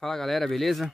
Fala galera, beleza?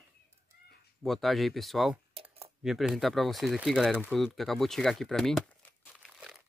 Boa tarde aí pessoal. Vim apresentar para vocês aqui galera um produto que acabou de chegar aqui para mim.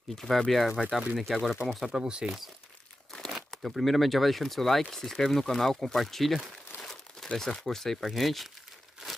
A gente vai abrir, vai estar tá abrindo aqui agora para mostrar para vocês. Então primeiramente já vai deixando seu like, se inscreve no canal, compartilha Dá essa força aí pra gente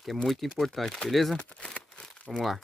Que é muito importante, beleza? Vamos lá.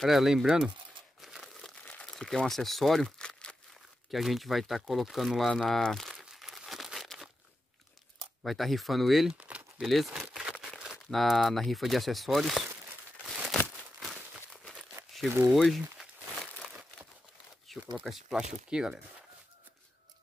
Galera, lembrando Isso aqui é um acessório Que a gente vai estar tá colocando lá na vai estar tá rifando ele beleza? Na, na rifa de acessórios. Chegou hoje. Deixa eu colocar esse plástico aqui, galera.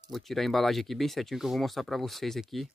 Vou tirar a embalagem aqui bem certinho que eu vou mostrar para vocês aqui.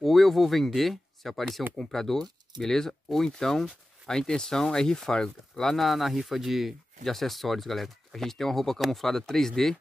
Ou eu vou vender, se aparecer um comprador, beleza? Ou então a intenção é rifar. Lá na, na rifa de, de acessórios, galera. A gente tem uma roupa camuflada 3D.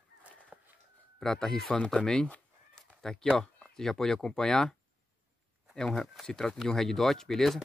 Pra estar tá rifando também. Tá aqui, ó. Você já pode acompanhar. É um, se trata de um red dot, beleza?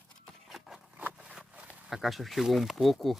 A caixa chegou um pouco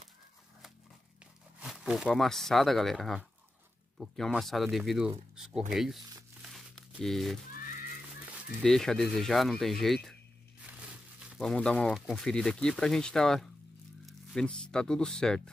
um pouco amassada, galera. Um pouquinho amassada devido aos correios que deixa a desejar, não tem jeito. Vamos dar uma conferida aqui pra gente estar tá vendo se está tudo certo.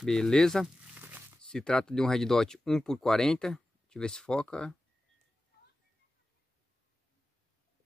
Beleza? Se trata de um red dot 1 por 40. Deixa eu ver se foca.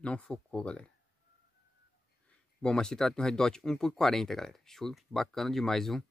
Não focou, galera. Bom, mas se trata de um Red Dot 1 por 40, galera. Show bacana demais, viu?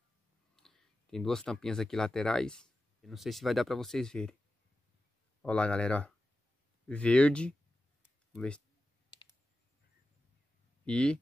Tem duas tampinhas aqui laterais. Eu não sei se vai dar pra vocês verem. Olha lá, galera, ó. Verde. Vamos ver. E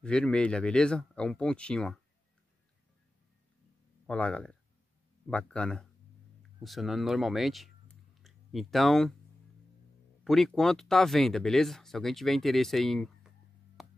vermelha, beleza? É um pontinho, ó. Olha lá, galera. Bacana. Funcionando normalmente. Então, por enquanto tá à venda, beleza? Se alguém tiver interesse em,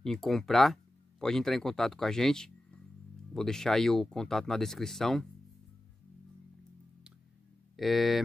em comprar, pode entrar em contato com a gente. Vou deixar aí o contato na descrição. É...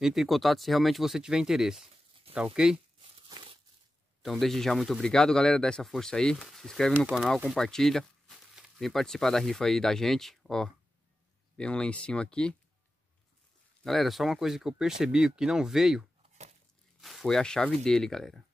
Entre em contato se realmente você tiver interesse, tá ok? Então desde já muito obrigado galera, dá essa força aí. Se inscreve no canal, compartilha. Vem participar da rifa aí da gente, ó. Tem um lencinho aqui. Galera, só uma coisa que eu percebi que não veio foi a chave dele, galera.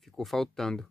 Ficou faltando.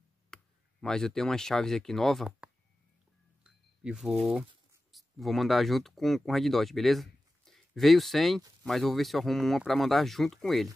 Mas eu tenho umas chaves aqui nova e vou vou mandar junto com, o Red Dot, beleza? Veio sem, mas eu vou ver se eu arrumo uma para mandar junto com ele.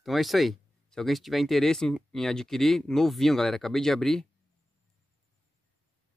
Então é isso aí. Se alguém tiver interesse em, em adquirir, novinho, galera. Acabei de abrir.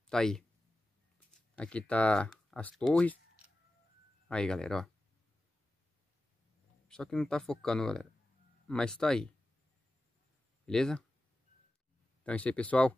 Tá aí. Aqui tá as torres. Aí, galera, ó. Só que não tá focando, galera. Mas tá aí. Beleza? Então é isso aí, pessoal.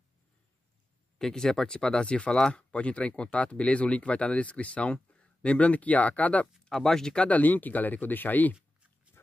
Quem quiser participar das rifas lá, pode entrar em contato, beleza? O link vai estar na descrição. Lembrando que a cada, abaixo de cada link, galera, que eu deixar aí,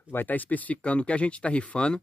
vai estar especificando o que a gente está rifando,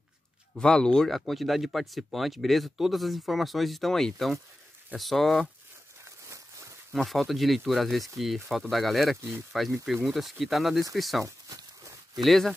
valor, a quantidade de participante, beleza? Todas as informações estão aí. Então, é só uma falta de leitura, às vezes, que falta da galera, que faz me perguntas, que está na descrição. Beleza?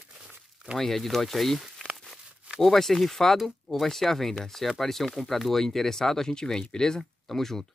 Então aí, Red Dot aí. Ou vai ser rifado ou vai ser à venda. Se aparecer um comprador interessado, a gente vende, beleza? Tamo junto.